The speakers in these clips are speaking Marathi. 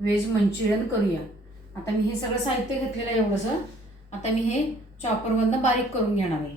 व्हेज मंचुरियन करूया. आता मी हे सगळं साहित्य घेतलेलं आहे एवढंसं. आता मी हे चॉपरमधनं बारीक करून घेणार आहे.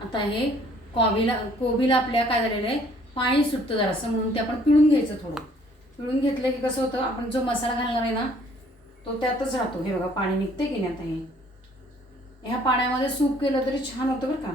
आता हे कोबीला कोबीला आपल्या काय झालेलं आहे? पाणी सुटतं जरासं म्हणून ते आपण पिळून घ्यायचं थोडं. पिळून घेतलं की कसं होतं आपण जो मसाला घालणार आहे ना तो त्यातच राहतो. हे बघा पाणी निघते की नाही आता हे? ह्या पाण्यामध्ये सूप केलं तरी छान होतं बरं का.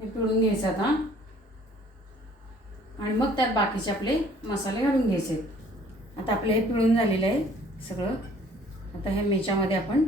हे पिळून घ्यायचं आता. आणि मग त्यात बाकीचे आपले मसाले घालून घ्यायचे आता आपलं हे पिळून झालेलं आहे सगळं. आता ह्या मेच्यामध्ये आपण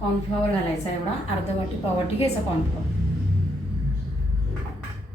कॉर्नफ्लॉवर घालायचा एवढा अर्धा वाटी पाववाटी घ्यायचा कॉर्नफ्लॉवर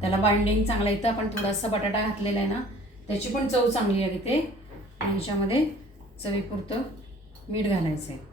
त्याला बाइंडिंग चांगलं येतं आपण थोडासा बटाटा घातलेला आहे ना त्याची पण चव चांगली आहे तिथे. आणि ह्याच्यामध्ये चवीपुरतं मीठ घालायचं आहे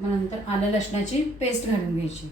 मग नंतर आलं लसणाची पेस्ट घालून घ्यायची.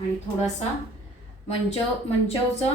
आणि थोडासा मंचव मंचवचा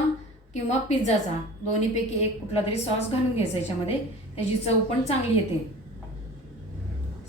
किंवा पिझ्झाचा दोन्हीपैकी एक कुठला तरी सॉस घालून घ्यायचा याच्यामध्ये. त्याची चव पण चांगली येते.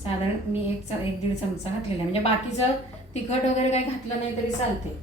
साधारण मी एक एक दीड चमचा घातलेला आहे. म्हणजे बाकीचं तिखट वगैरे काही घातलं नाही तरी चालते.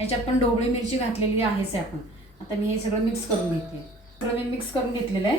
याच्यात पण ढोबळी मिरची घातलेली आहेच आहे आपण. आता मी हे सगळं मिक्स करून घेते. सगळं मी मिक्स करून घेतलेलं आहे.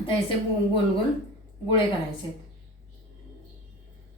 आता याचे गोल गोल गोळे करायचे आहेत.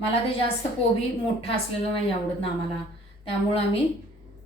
मला ते जास्त कोबी मोठा असलेला नाही आवडत ना आम्हाला. त्यामुळं आम्ही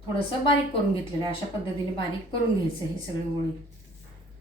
थोडंसं बारीक करून घेतलेलं आहे. अशा पद्धतीने बारीक करून घ्यायचं हे सगळे गोळे.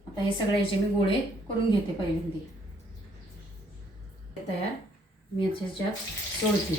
आता हे सगळे याचे मी गोळे करून घेते पहिल्यांदी. हे तयार मी याच्यात सोडते.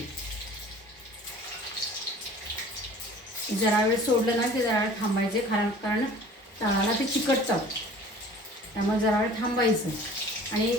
जरा वेळ सोडलं ना की जरा वेळ थांबायचे कारण कारण तळाला ते चिकटतं. त्यामुळे जरा वेळ थांबायचं. आणि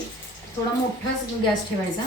थोडा मोठाच गॅस ठेवायचा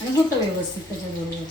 आणि होतं व्यवस्थित त्याच्याबरोबर.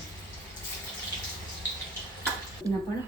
आपण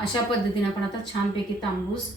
अशा पद्धतीने आपण आता छानपैकी तांबूस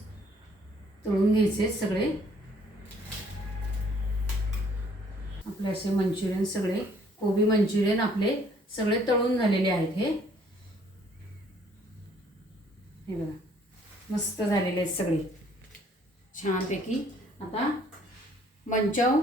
तळून घ्यायचे सगळे. आपले असे मंचुरियन सगळे कोबी मंचुरियन आपले सगळे तळून झालेले आहेत हे. हे बघा मस्त झालेले आहेत सगळे. छानपैकी आता मंचाव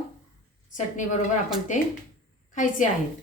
चटणीबरोबर आपण ते खायचे आहेत.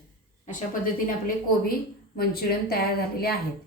अशा पद्धतीने आपले कोबी मंचुरियन तयार झालेले आहेत.